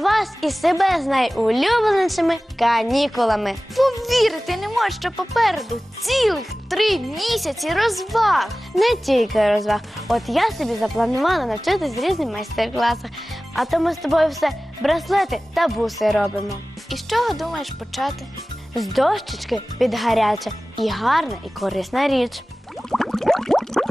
вас і себе з найулюбленішими канікулами. Повірити не можу, що попереду цілих три місяці розваг. Не тільки розваг. От я собі запланувала навчитись різним майстер-класах. А то ми з тобою все браслети та буси робимо. І з чого думаєш почати? З дощечки під гаряча і гарна, і корисна річ.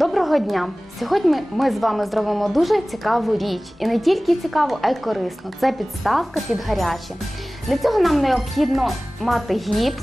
Доброго дня! Сьогодні ми з вами зробимо дуже цікаву річ. І не тільки цікаву, а й корисну. Це підставка під гаряче. Для цього нам необхідно мати гіпс,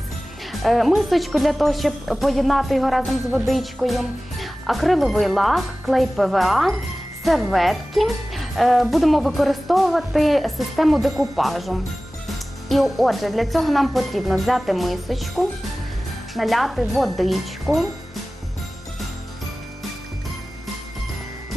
е, мисочку для того, щоб поєднати його разом з водичкою, акриловий лак, клей ПВА, серветки. Е, Будемо використовувати систему декупажу. І отже, для цього нам потрібно взяти мисочку, наляти водичку.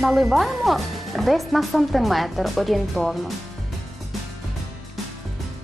Наливаємо десь на сантиметр орієнтовно.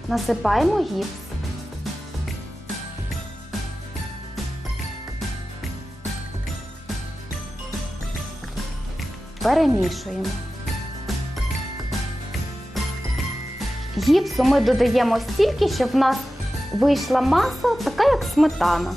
Насипаємо гіпс. Перемішуємо. Гіпсу ми додаємо стільки, щоб в нас вийшла маса, така як сметана.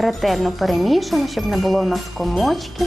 Ретельно перемішуємо, щоб не було в нас комочки.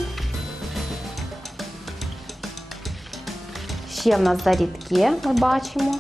Ще в нас зарідке, ми бачимо.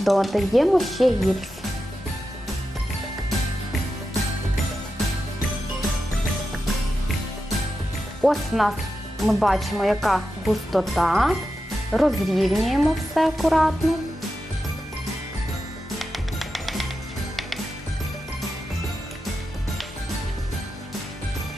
Додаємо ще гіпс. Ось в нас ми бачимо, яка густота. Розрівнюємо все акуратно.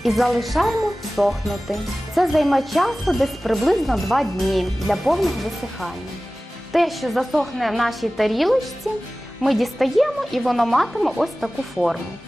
І залишаємо сохнути. Це займе часу десь приблизно 2 дні для повного висихання. Те, що засохне в нашій тарілочці, ми дістаємо і воно матиме ось таку форму.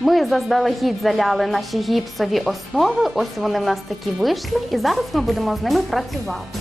Ми заздалегідь заляли наші гіпсові основи, ось вони в нас такі вийшли, і зараз ми будемо з ними працювати.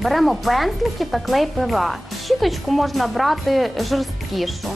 Беремо пензлики та клей ПВА. Щіточку можна брати жорсткішу.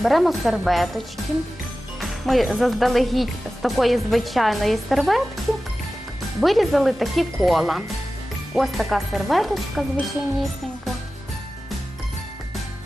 Беремо серветочки. Ми заздалегідь з такої звичайної серветки вирізали такі кола. Ось така серветочка звичайнісінька.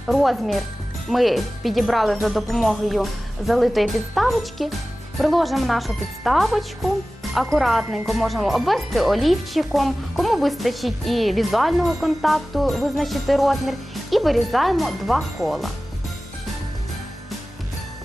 Розмір ми підібрали за допомогою залитої підставочки. Приложимо нашу підставочку. Акуратненько можемо обвести олівчиком, кому вистачить і візуального контакту, визначити розмір. І вирізаємо два кола.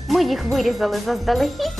Ми їх вирізали заздалегідь.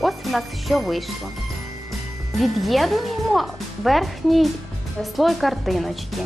Ось в нас що вийшло. Від'єднуємо верхній слой картиночки.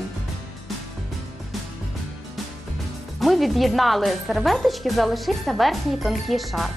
Ми від'єднали серветочки, залишився верхній тонкий шар.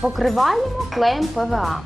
Покриваємо клеєм ПВА.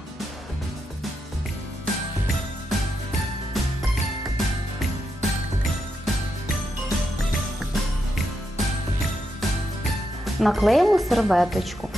Наклеїмо серветочку,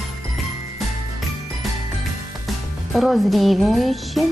розрівнюючи.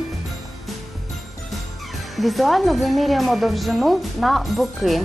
Візуально вимірюємо довжину на боки.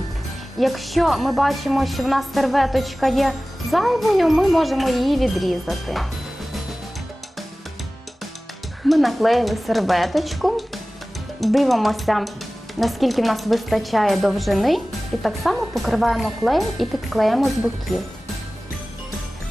Якщо ми бачимо, що в нас серветочка є зайвою, ми можемо її відрізати. Ми наклеїли серветочку, дивимося, наскільки в нас вистачає довжини, і так само покриваємо клеєм і підклеїмо з боків.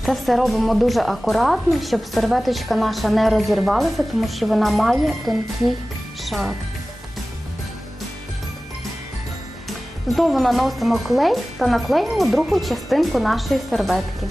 Це все робимо дуже акуратно, щоб серветочка наша не розірвалася, тому що вона має тонкий шар. Знову наносимо клей та наклеїмо другу частинку нашої серветки.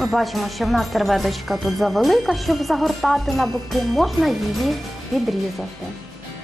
Ми бачимо, що в нас серветочка тут завелика, щоб загортати на боки, можна її відрізати.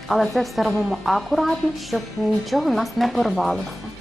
Але це все робимо акуратно, щоб нічого в нас не порвалося.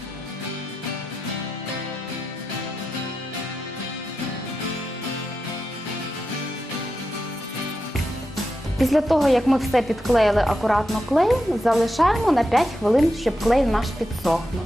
Після того, як ми все підклеїли акуратно клеєм, залишаємо на 5 хвилин, щоб клей наш підсохнув.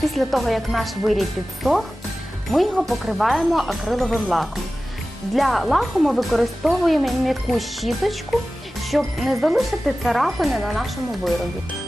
Після того, як наш виріб підсох, ми його покриваємо акриловим лаком. Для лаку ми використовуємо м'яку щіточку, щоб не залишити царапини на нашому виробі.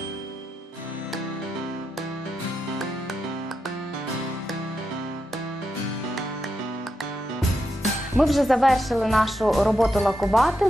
Ми вже завершили нашу роботу лакувати.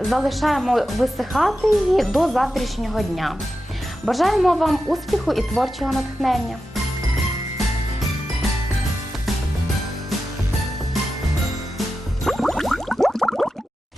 Залишаємо висихати її до завтрашнього дня. Бажаємо вам успіху і творчого натхнення!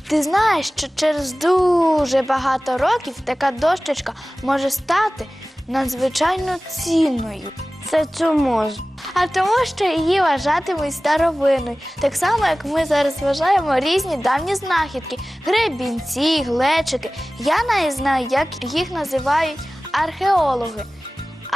Ти знаєш, що через дуже багато років така дощечка може стати надзвичайно цінною. Це чому ж? А тому, що її вважатимуть старовинною, так само, як ми зараз вважаємо різні давні знахідки, гребінці, глечики. Я навіть знаю, як їх називають археологи.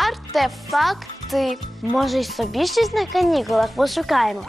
Артефакти. Може, й собі щось на канікулах пошукаємо.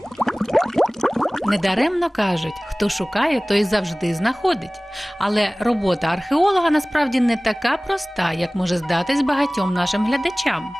Недаремно кажуть, хто шукає, той завжди знаходить. Але робота археолога насправді не така проста, як може здатись багатьом нашим глядачам.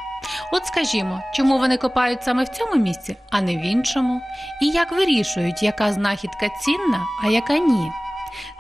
От скажімо, чому вони копають саме в цьому місці, а не в іншому, і як вирішують, яка знахідка цінна, а яка ні.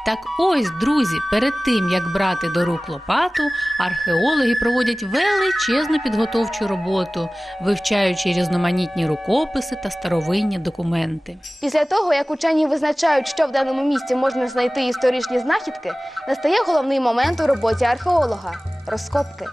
Так ось, друзі, перед тим як брати до рук лопату, археологи проводять величезну підготовчу роботу, вивчаючи різноманітні рукописи та старовинні документи. Після того, як учені визначають, що в даному місці можна знайти історичні знахідки, настає головний момент у роботі археолога розкопки.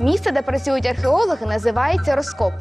Місце, де працюють археологи, називається розкоп.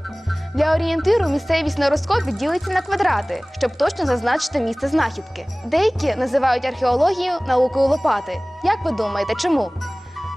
Для орієнтиру місцевість на розкопі ділиться на квадрати, щоб точно зазначити місце знахідки. Деякі називають археологію наукою лопати. Як ви думаєте, чому?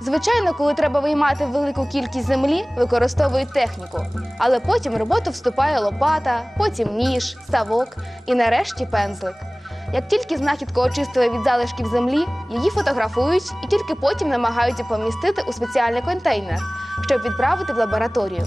Звичайно, коли треба виймати велику кількість землі, використовують техніку. Але потім в роботу вступає лопата, потім ніж, ставок і нарешті пензлик. Як тільки знахідку очистили від залишків землі, її фотографують і тільки потім намагаються помістити у спеціальний контейнер, щоб відправити в лабораторію.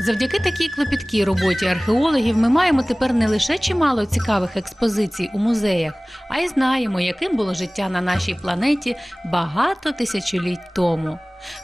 Завдяки такій клопіткій роботі археологів ми маємо тепер не лише чимало цікавих експозицій у музеях, а й знаємо, яким було життя на нашій планеті багато тисячоліть тому.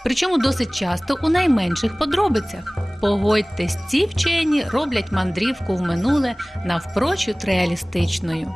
Причому досить часто у найменших подробицях. Погодьтесь, ці вчені роблять мандрівку в минуле навпрочуд реалістичною.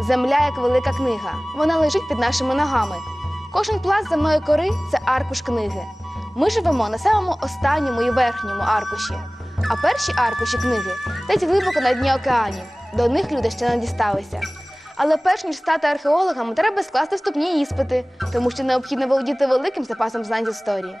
Земля як велика книга. Вона лежить під нашими ногами. Кожен пласт земної кори це аркуш книги. Ми живемо на самому останньому і верхньому аркуші. А перші аркуші книги десь глибоко на дні океанів. До них люди ще не дісталися. Але перш ніж стати археологом, треба скласти вступні іспити, тому що необхідно володіти великим запасом знань з історії.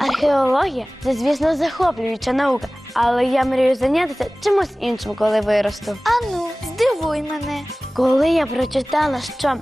Археологія це, звісно, захоплююча наука, але я мрію зайнятися чимось іншим, коли виросту. Ану, здивуй мене. Коли я прочитала, що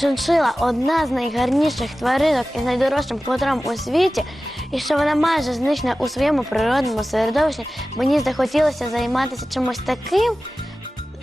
шиншила одна з найгарніших тваринок і найдорожчим хутором у світі, і що вона майже знищена у своєму природному середовищі, мені захотілося займатися чимось таким,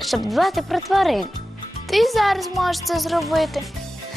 щоб дбати про тварин. Ти й зараз можеш це зробити.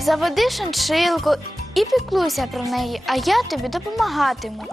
Заведи шиншилку і піклуйся про неї, а я тобі допомагатиму.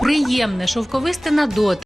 Приємне, шовковисте на дотик.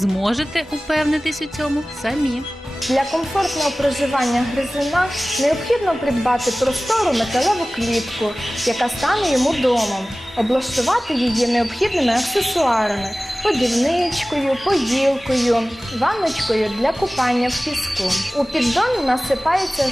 Зможете упевнитись у цьому самі. Для комфортного проживання гризуна необхідно придбати простору металеву клітку, яка стане йому домом, облаштувати її необхідними аксесуарами, подівничкою, поділкою, ванночкою для купання в піску. У піддон насипається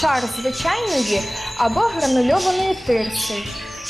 шар звичайної або гранульованої тирси.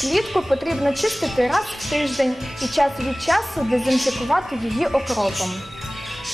Клітку потрібно чистити раз в тиждень і час від часу дезінфікувати її окропом.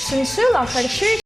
Шиншила харчується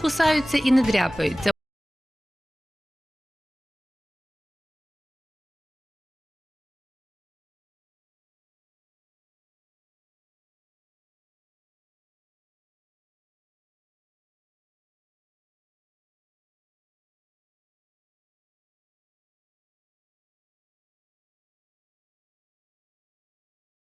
Кусаються і не дряпаються.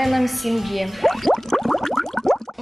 Членам сім'ї.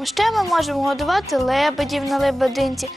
Ще ми можемо годувати лебедів на лебединці,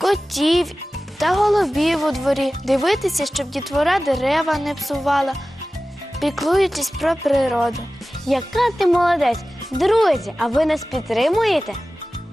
котів та голубів у дворі, дивитися, щоб дітвора дерева не псувала, піклуючись про природу. Яка ти молодець! Друзі, а ви нас підтримуєте?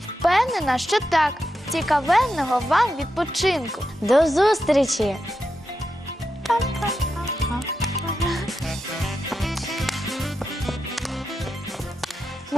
Впевнена, що так. Цікавенного вам відпочинку. До зустрічі!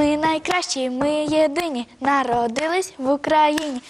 Ми найкращі, ми єдині, народились в Україні.